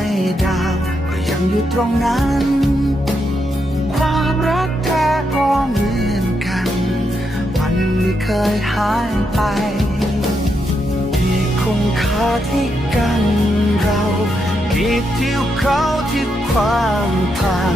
ไม่ดาว ก็ยังอยู่ตรงนั้น ความรักแท้ก็เหมือนกัน มันไม่เคยหายไปที่คงคาที่กันเรากีดที่เขาที่ความทาง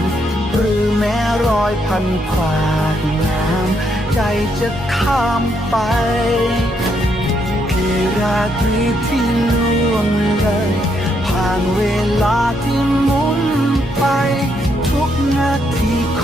หรือแม้รอยพันขวาดงามใจจะข้ามไปกี่ราตรีที่ล่วง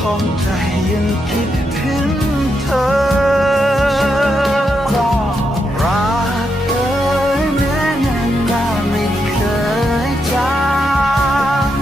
ของใจยังคิดถึงเธอรักเอ่ยแม้นาาไม่เคยจาง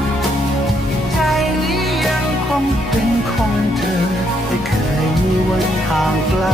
ใจนี้ยังคงเป็นของเธอ ไม่เคยมีวันห่างไกล